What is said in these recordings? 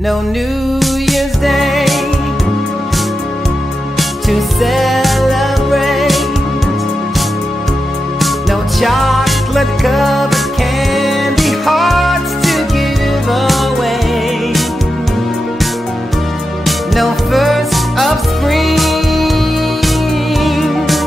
No New Year's Day to celebrate. No chocolate covered candy hearts to give away. No first of spring,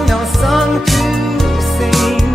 no song to sing.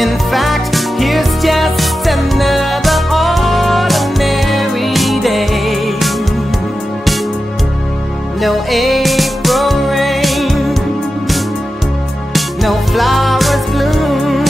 In fact, here's just another No April rain, no flowers bloom,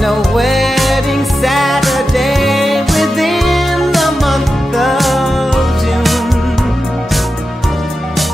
no wedding Saturday within the month of June.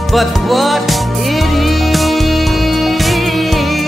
But what it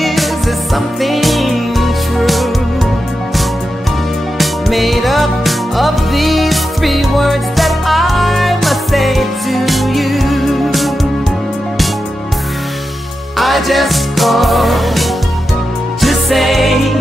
is is something true, made up of these three words I just called to say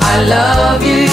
I love you.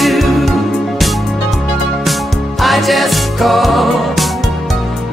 I just called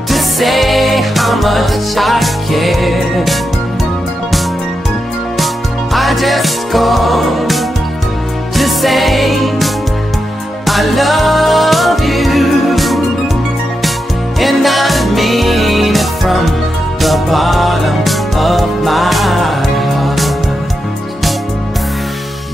to say how much I care. I just called to say I love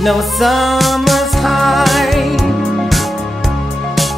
No summer's high,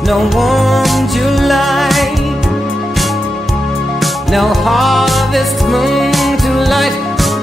no warm July, no harvest moon to light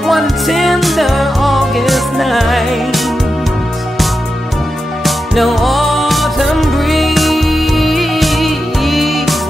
one tender August night. No autumn breeze,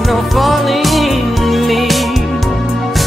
no falling leaves,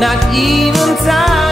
not even time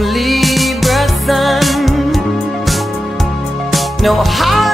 Libra sun, no Halloween,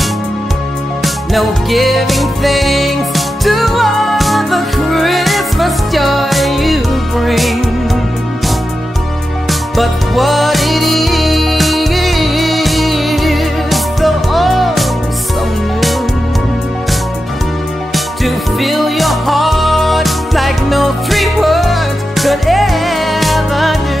do.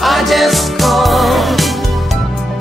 I just called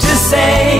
to say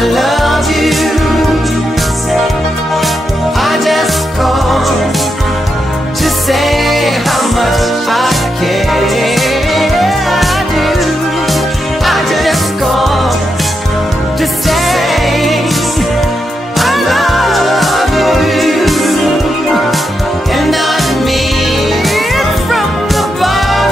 I love you.